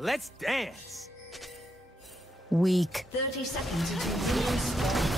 Let's dance. Weak. 30 seconds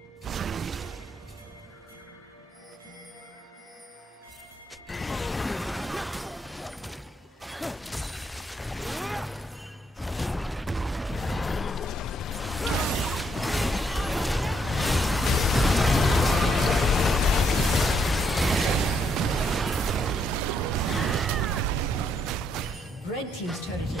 Team's turret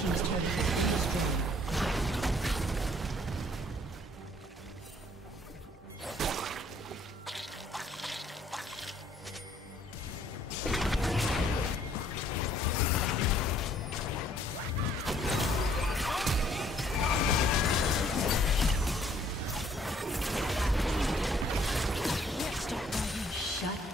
team's turret.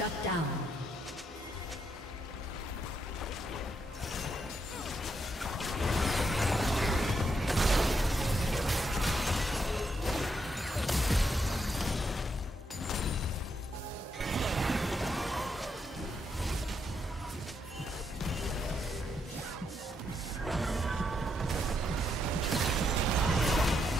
Shut down.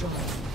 destroyed.